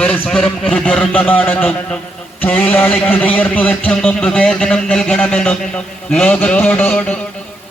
പരസ്പരം കുതിർന്നതാണെന്നും തൊഴിലാളിക്ക് വിയർപ്പ് മുമ്പ് വേതനം നൽകണമെന്നും ലോകത്തോട്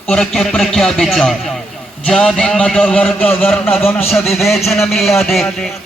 ഉറക്കെ പ്രഖ്യാപിച്ച ജാതി മത വർഗ വർണ വംശ വിവേചനമില്ലാതെ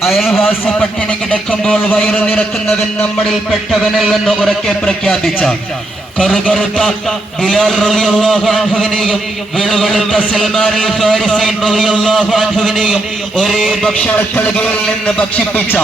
അയൽവാസി പട്ടിണി കിടക്കുമ്പോൾ വയറു നിറക്കുന്നവൻ നമ്മളിൽ പെട്ടവനല്ലെന്ന് ഉറക്കെ പ്രഖ്യാപിച്ച ഒരേ ഭക്ഷണത്തളികയിൽ നിന്ന് ഭക്ഷിപ്പിച്ച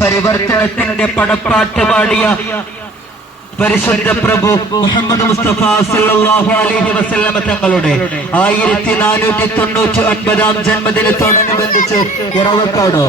പരിവർത്തനത്തിന്റെ പടപ്പാട്ട് പാടിയ പരിശുദ്ധ പ്രഭു മുഹമ്മദ് മുസ്തഫ സല്ലല്ലാഹു അലൈഹി വസല്ലമ തങ്ങളുടെ ആയിരത്തി നാനൂറ്റി തൊണ്ണൂറ്റി ഒൻപതാം ജന്മദിനത്തോടനുബന്ധിച്ച് ഇറവക്കാട്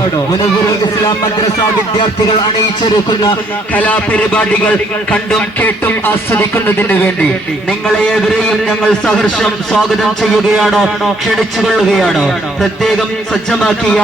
ഇസ്ലാം മദ്രസ വിദ്യാർത്ഥികൾ അണിയിച്ചൊരുക്കുന്ന കലാപരിപാടികൾ കണ്ടും കേട്ടും ആസ്വദിക്കുന്നതിന് വേണ്ടി നിങ്ങളെ ഏവരെയും ഞങ്ങൾ സഹർഷം സ്വാഗതം ചെയ്യുകയാണോ? ക്ഷണിച്ചുകൊള്ളുകയാണോ? പ്രത്യേകം സജ്ജമാക്കിയ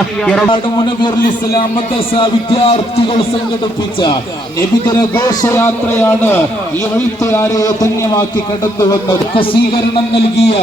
ഇസ്ലാം മദ്രസ വിദ്യാർത്ഥികൾ സംഘടിപ്പിച്ച നബിതര ഘോഷയാത്രയാണ് ഈ വഴിത്തുകാരെ ധന്യമാക്കി കടന്നു വന്നത് സ്വീകരണം നൽകിയ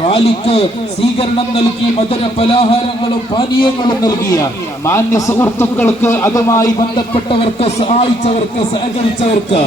റാലിക്ക് സ്വീകരണം നൽകി മധുര പലഹാരങ്ങളും പാനീയങ്ങളും നൽകിയ മാന്യ സുഹൃത്തുക്കൾക്ക് അതുമായി ബന്ധപ്പെട്ടവർക്ക് സഹായിച്ചവർക്ക് സഹകരിച്ചവർക്ക്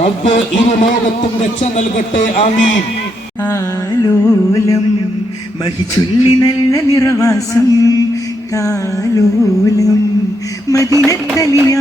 റബ്ബ് ഇരു ലോകത്തും രക്ഷ നൽകട്ടെ. ആമീൻ. ആലോലം മഹിചൊല്ലി നല്ല നിറവാസം. താലോലം മദിനത്തലിയ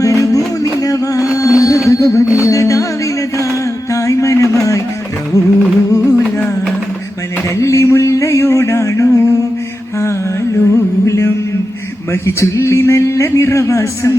മരുഭൂനിലവാവിലതാ തായ്മനമായി മലരല്ലി മുല്ലയോടാണോ ആലോലം? മഹിചൊല്ലി നല്ല നിറവാസം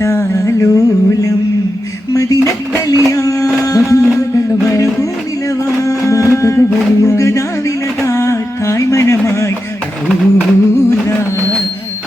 താലോലം. മദിനത്തലിയ തായ്മനമായി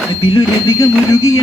അതിലൊരധികം മുരുകിയ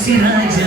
സിറാജ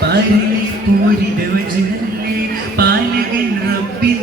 പാലിലെ പൂരിത വജനല്ലേ പാലകൻ റബ്ബിൻ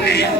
哎呀！